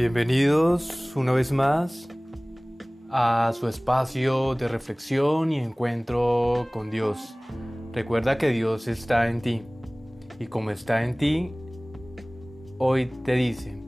Bienvenidos una vez más a su espacio de reflexión y encuentro con Dios. Recuerda que Dios está en ti y como está en ti, hoy te dice,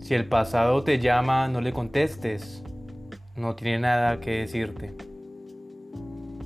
si el pasado te llama, no le contestes, no tiene nada que decirte.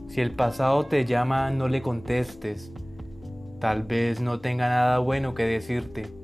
Si el pasado te llama, no le contestes, tal vez no tenga nada bueno que decirte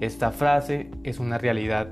esta frase es una realidad.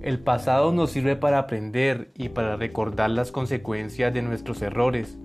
El pasado nos sirve para aprender y para recordar las consecuencias de nuestros errores,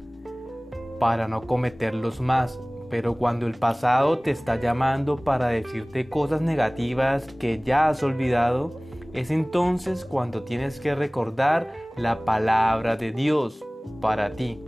para no cometerlos más, pero cuando el pasado te está llamando para decirte cosas negativas que ya has olvidado, es entonces cuando tienes que recordar la palabra de Dios para ti,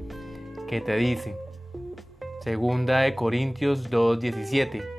que te dice, segunda de Corintios 2:17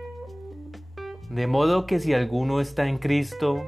de modo que si alguno está en Cristo,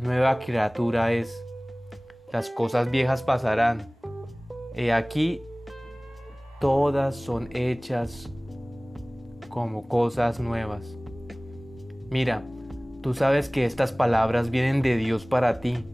nueva criatura es. Las cosas viejas pasarán. He aquí, todas son hechas como cosas nuevas. Mira, tú sabes que estas palabras vienen de Dios para ti,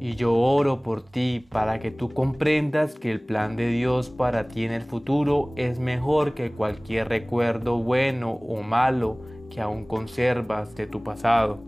y yo oro por ti para que tú comprendas que el plan de Dios para ti en el futuro es mejor que cualquier recuerdo bueno o malo que aún conservas de tu pasado.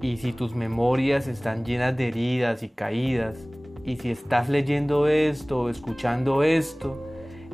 Y si tus memorias están llenas de heridas y caídas, y si estás leyendo esto o escuchando esto,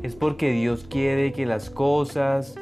es porque Dios quiere que las cosas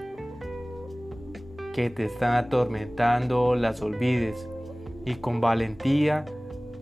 que te están atormentando las olvides y con valentía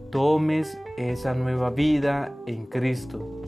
tomes esa nueva vida en Cristo.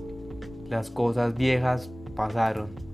Las cosas viejas pasaron.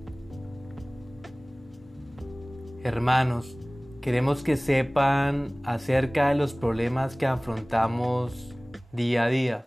Hermanos, queremos que sepan acerca de los problemas que afrontamos día a día.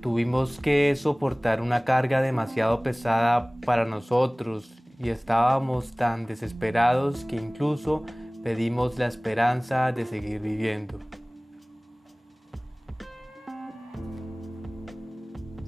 Tuvimos que soportar una carga demasiado pesada para nosotros y estábamos tan desesperados que incluso pedimos la esperanza de seguir viviendo.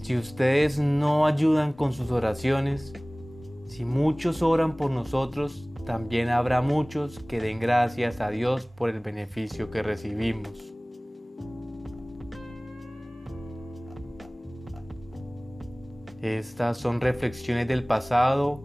Si ustedes no ayudan con sus oraciones, si muchos oran por nosotros, también habrá muchos que den gracias a Dios por el beneficio que recibimos. Estas son reflexiones del pasado,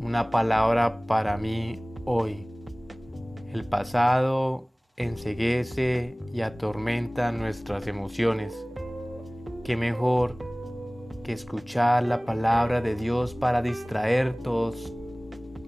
una palabra para mí hoy. El pasado enseguece y atormenta nuestras emociones. Qué mejor que escuchar la palabra de Dios para distraer todos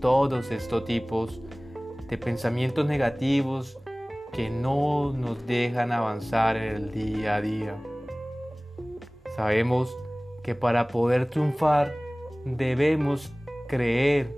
todos estos tipos de pensamientos negativos que no nos dejan avanzar en el día a día. Sabemos que para poder triunfar debemos creer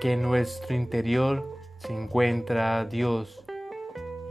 que en nuestro interior se encuentra Dios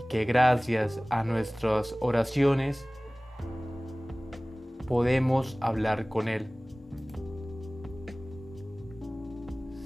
y que gracias a nuestras oraciones podemos hablar con Él.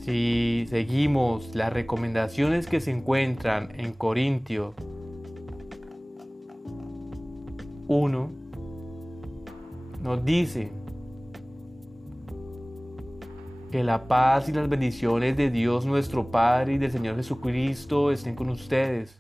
Si seguimos las recomendaciones que se encuentran en Corintio 1, nos dice que la paz y las bendiciones de Dios nuestro Padre y del Señor Jesucristo estén con ustedes.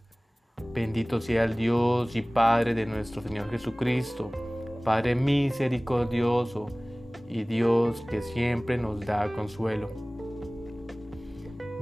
Bendito sea el Dios y Padre de nuestro Señor Jesucristo, Padre misericordioso y Dios que siempre nos da consuelo.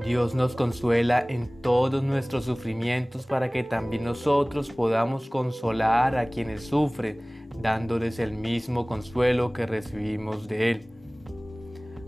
Dios nos consuela en todos nuestros sufrimientos para que también nosotros podamos consolar a quienes sufren, dándoles el mismo consuelo que recibimos de Él.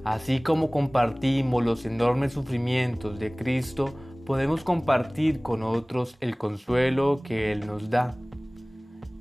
Así como compartimos los enormes sufrimientos de Cristo, podemos compartir con otros el consuelo que Él nos da.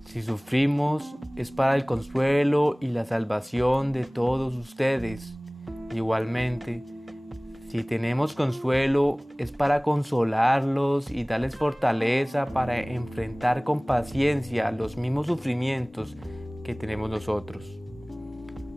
Si sufrimos es para el consuelo y la salvación de todos ustedes. Igualmente, si tenemos consuelo es para consolarlos y darles fortaleza para enfrentar con paciencia los mismos sufrimientos que tenemos nosotros.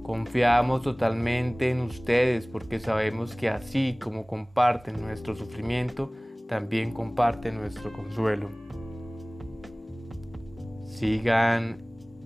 Confiamos totalmente en ustedes porque sabemos que así como comparten nuestro sufrimiento, también comparten nuestro consuelo. Sigan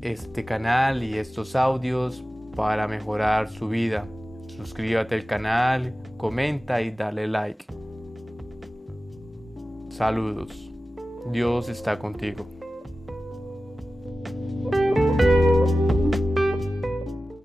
este canal y estos audios para mejorar su vida. Suscríbete al canal, comenta y dale like. Saludos. Dios está contigo.